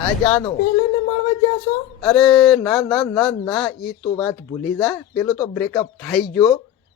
હા જાનો. પેલેને મળવા જાશો અરે ના ના ના ના એ તો વાત ભૂલી જા. પેલો તો બ્રેકઅપ થઈ ગયો.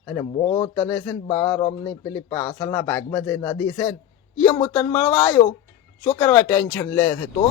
અને મો તને છે ને બાળારામની પેલી પાછળના ભાગમાં જે નદી છે ને એ હું તને મળવા આવ્યો શું કરવા ટેન્શન લે છે તો?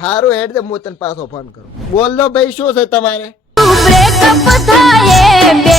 હારું હેડ દે હું તને પાછો ફોન કરું. બોલો ભાઈ શું છે તમારે? બ્રેકઅપ થાય બે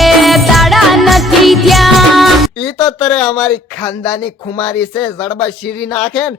તાડા નથી ત્યાં. એ તો તરે અમારી ખાનદાની ખુમારી છે જડબા શીરી નાખે ને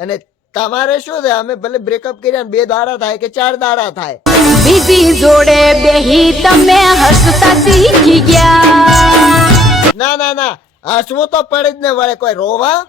અને તમારે શું છે? અમે ભલે બ્રેકઅપ કર્યા બે દાડા થાય કે ચાર દાડા થાય. બીજી જોડે બેહી તમે હસતા શીખી ગયા. ના ના ના. હસવું તો પડે જ ને વળે કોઈ રોવા.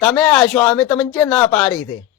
તમે આશો અમે તમને જે ના પાડી છે.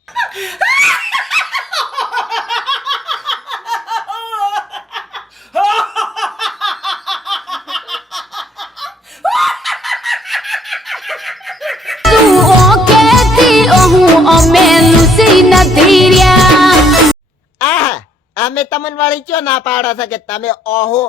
રહ્યા અમે તમને વાળી ચો ના પાડો છે કે તમે ઓહો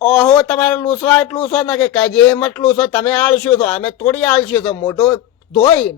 ઓહો તમારે લૂસવા એટલું છો ને કે કજે એમ એટલું છો તમે આળશું છો. અમે થોડી આળશું છો મોઢો ધોઈ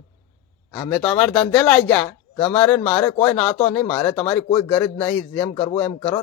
અમે તો અમારે ધંધે લાઈ જા તમારે મારે કોઈ નાતો નહીં મારે તમારી કોઈ ગરજ નહીં જેમ કરવું એમ કરો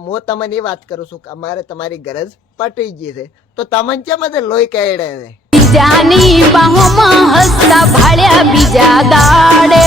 હું તમને એ વાત કરું છું કે અમારે તમારી ગરજ પટી ગઈ છે. તો તમને કેમ લોહી કહેડે છે? બીજાની બાહોમાં હસતા ભાળ્યા બીજા દાડે.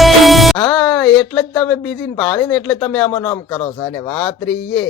હા એટલે જ તમે બીજી ભાળીને એટલે તમે આમાં નામ કરો છો. અને વાત રહીએ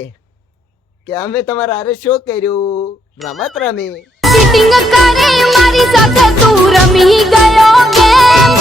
કે અમે તમારા આરે શું કર્યું? રમત રમી? ચીટિંગ કરે મારી સાથે તું રમી ગયો ગેમ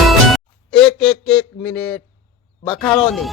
એક એક એક મિનિટ. બખાડો નહીં.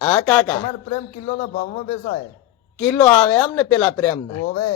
હા કાકા. તમારે પ્રેમ કિલોના ભાવમાં બેસાય. કિલ્લો આવે એમ ને પેલા પ્રેમ હવે.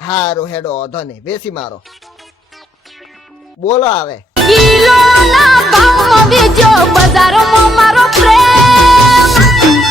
હારું હેડો ઓધો નહીં. બેસી મારો. બોલો આવે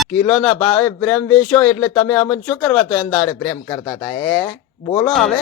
કિલો ના ભાવે પ્રેમ વેચો એટલે તમે અમને શું કરવા તો દાડે પ્રેમ કરતા હતા એ બોલો હવે.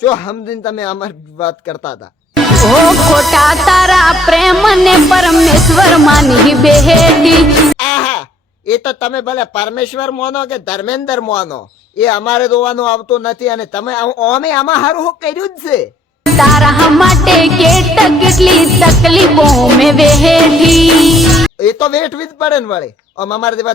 શું સમજીને તમે અમર વાત કરતા હતા? ઓ ખોટા તારા પ્રેમ ને પરમેશ્વર માની બેહેટી. આહા એ તો તમે ભલે પરમેશ્વર મોનો કે ધર્મેન્દ્ર મોનો. એ અમારે જોવાનું આવતો નથી અને તમે અમે આમાં હારું કર્યું જ છે. તારા માટે કેટ કેટલી તકલીફો મે વેહેટી એ તો વેઠવી જ પડે ને વળે. આમ અમારે દેવા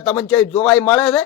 તમને ચોઈ જોવાય મળે છે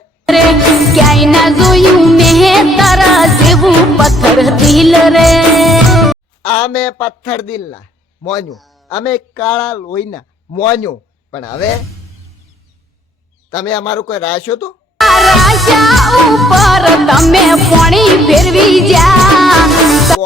ક્યાંય ના જોયું મેં તારા જેવું પથ્થર દિલ રે. અમે પથ્થર દિલના મોન્યું અમે કાળા લોહીના મોન્યું પણ હવે તમે અમારું કોઈ રાખ્યું તું રાજા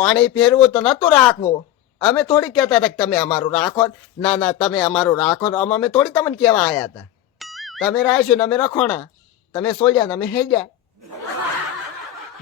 પાણી ફેરવું તો નતું રાખવું. અમે થોડી કહેતા હતા કે તમે અમારું રાખો ના. ના તમે અમારું રાખો આમ અમે થોડી તમને કહેવા આવ્યા હતા. તમે રાખ્યું ને અમે રખોણા. તમે સોલ્યા ને અમે હે ગયા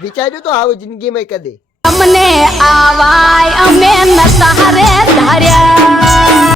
વિચાર્યું તો આવું જિંદગીમાં કદી. અમને આવાય અમે નતા ધાર્યા.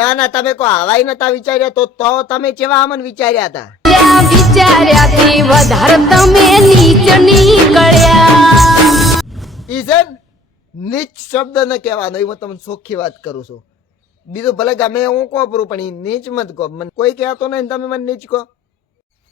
ના ના તમે કોઈ આવાય નતા વિચાર્યા તો તો તમે કેવા અમન વિચાર્યા હતા. વિચાર્યા વિચાર્યાથી વધારે તમે નીચ નીકળ્યા. ઈ છે ને, નીચ શબ્દ ન કહેવાનો એ હું તમને ચોખ્ખી વાત કરું છું. બીજું ભલે ગમે હું કોપરું પણ એ નીચ મત કહો. મને કોઈ કહેતો નહીં તમે મને નીચ કહો.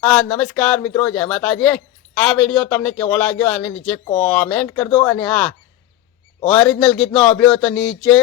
આ નમસ્કાર મિત્રો, જય માતાજી. આ વીડિયો તમને કેવો લાગ્યો અને નીચે કોમેન્ટ કરજો. અને હા ઓરિજિનલ ગીતનો અભ્યો તો નીચે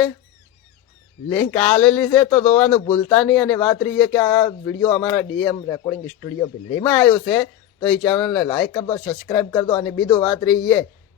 લિંક આલેલી છે, તો જોવાનું ભૂલતા નહીં. અને વાત રહી કે આ વીડિયો અમારા ડીએમ રેકોર્ડિંગ સ્ટુડિયો બિલ્ડીમાં આવ્યો છે, તો એ ચેનલને લાઈક કરી દો સબસ્ક્રાઈબ કરી દો અને બીજું વાત રહી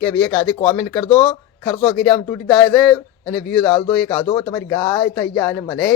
છે કે એક આધી કોમેન્ટ કરી દો ખર્ચો કરી આમ તૂટી થાય છે. અને વ્યૂઝ હાલ દો એક આધો. તમારી ગાય થઈ જાય અને મને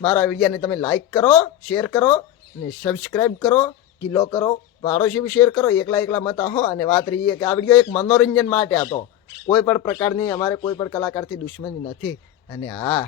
મારા વિડીયાને તમે લાઈક કરો શેર કરો અને સબસ્ક્રાઈબ કરો કિલો કરો, પાડોશી બી શેર કરો, એકલા એકલા મત આહો. અને વાત રહી છે કે આ વીડિયો એક મનોરંજન માટે હતો કોઈ પણ પ્રકારની, અમારે કોઈ પણ કલાકારથી દુશ્મની નથી. અને હા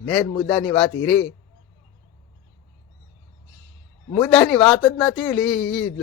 મેન મુદ્દાની વાત હીરી. મુદ્દાની વાત જ નથી.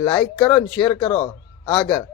લાઈક કરો ને શેર કરો આગળ.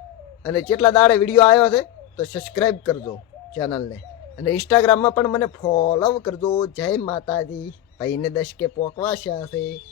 અને જેટલા દાડે વીડિયો આવ્યો છે તો સબસ્ક્રાઈબ કરજો ચેનલને અને ઇન્સ્ટાગ્રામમાં પણ મને ફોલો કરજો. જય માતાજી. ભાઈને દસ કે પોકવા છે.